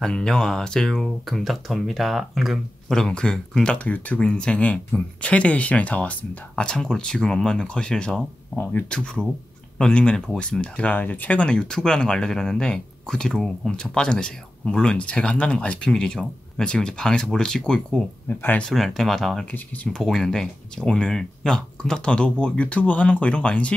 안녕하세요. 금닥터입니다. 방금. 여러분 그 금닥터 유튜브 인생에 지금 최대의 시간이 다가왔습니다. 아 참고로 지금 엄마는 거실에서 어, 유튜브로 런닝맨을 보고 있습니다. 제가 이제 최근에 유튜브라는 거 알려드렸는데 그 뒤로 엄청 빠져 계세요. 물론 이제 제가 한다는 거 아직 비밀이죠. 지금 이제 방에서 몰래 찍고 있고 발소리 날 때마다 이렇게 지금 보고 있는데 오늘 야 금닥터 너 뭐 유튜브 하는 거 이런 거 아니지?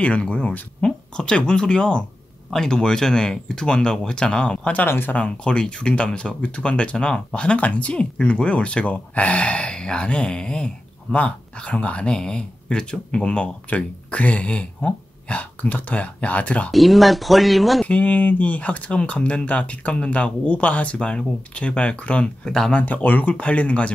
이러는 거예요. 그래서 어? 갑자기 뭔 소리야 아니 너 뭐 예전에 유튜브 한다고 했잖아. 환자랑 의사랑 거리 줄인다면서 유튜브 한다 했잖아. 뭐 하는 거 아니지? 이러는 거예요 그래서 제가. 에이 안해. 엄마 나 그런 거 안 해. 이랬죠? 엄마가 갑자기. 그래 어? 야 금닥터야. 야 아들아. 입만 벌리면 괜히 학자금 갚는다 빚 갚는다고 오버하지 말고 제발 그런 남한테 얼굴 팔리는 거 하지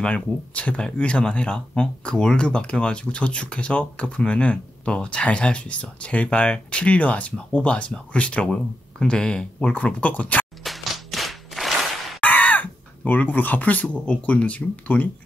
말고 제발 의사만 해라. 어? 그 월급 아껴가지고 저축해서 갚으면은 너 잘 살 수 있어. 제발 필려 하지 마 오버하지 마. 그러시더라고요. 근데 월급을 못 갚거든요. 월급으로 갚을 수가 없거든요 지금? 돈이?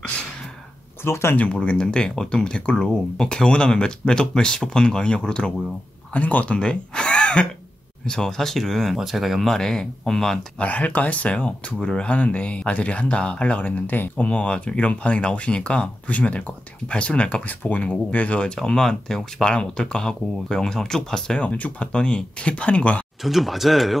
구독자인지는 모르겠는데 어떤 분 댓글로 뭐 개원하면 몇, 몇억 몇십억 버는 거 아니냐 그러더라고요. 아닌 것 같던데 그래서 사실은 뭐 제가 연말에 엄마한테 말할까 했어요. 유튜브를 하는데 아들이 한다 하려 그랬는데 엄마가 좀 이런 반응이 나오시니까 조심해야 될 것 같아요. 발소리 날까 봐서 보고 있는 거고. 그래서 이제 엄마한테 혹시 말하면 어떨까 하고 그 영상을 쭉 봤어요. 쭉 봤더니 개판인 거야. 전 좀 맞아야 해요.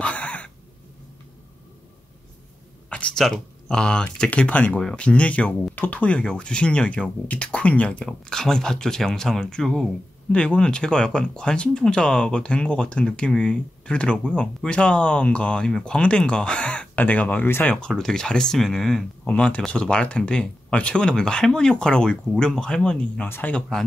아 진짜로? 아 진짜 개판인 거예요. 빚 얘기하고 토토 얘기하고 주식 얘기하고 비트코인 이야기하고. 가만히 봤죠 제 영상을 쭉 근데 이거는 제가 약간 관심종자가 된 것 같은 느낌이 들더라고요. 의사인가 아니면 광대인가? 아, 내가 막 의사 역할로 되게 잘했으면은 엄마한테 저도 말할 텐데. 아, 최근에 보니까 할머니 역할하고 있고 우리 엄마가 할머니랑 사이가 별로 안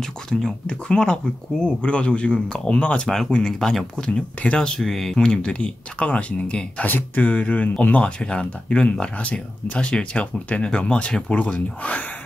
좋거든요. 근데 그 말하고 있고 그래가지고 지금 엄마가 지금 알고 있는 게 많이 없거든요. 대다수의 부모님들이 착각을 하시는 게 자식들은 엄마가 제일 잘한다 이런 말을 하세요. 사실 제가 볼 때는 엄마가 제일 모르거든요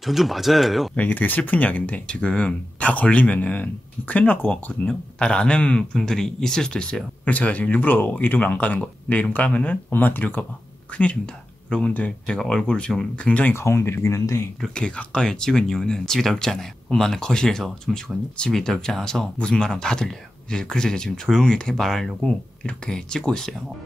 전 좀 맞아야 해요. 이게 되게 슬픈 이야기인데 지금 다 걸리면은 큰일 날 것 같거든요. 날 아는 분들이 있을 수도 있어요. 그래서 제가 지금 일부러 이름을 안 까는 거예요. 내 이름 까면은 엄마한테 이럴까봐 큰일입니다. 여러분들 제가 얼굴을 지금 굉장히 가운데 여기는데 이렇게 가까이 찍은 이유는 집이 넓지 않아요. 엄마는 거실에서 주무시거든요. 집이 넓지 않아서 무슨 말하면 다 들려요. 그래서 이제 지금 조용히 말하려고 이렇게 찍고 있어요.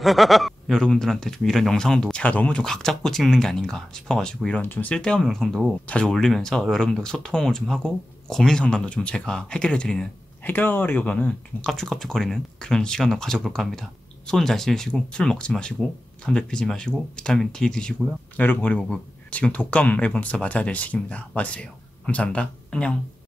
여러분들한테 좀 이런 영상도 제가 너무 좀 각 잡고 찍는 게 아닌가 싶어가지고 이런 좀 쓸데없는 영상도 자주 올리면서 여러분들 소통을 좀 하고 고민 상담도 좀 제가 해결해드리는 해결이보다는 좀 깝죽깝죽거리는 그런 시간을 가져볼까 합니다. 손 잘 씻으시고 술 먹지 마시고 담배 피지 마시고 비타민 D 드시고요. 여러분 그리고 그 지금 독감 에번스 맞아야 될 시기입니다. 맞으세요. 감사합니다. 안녕.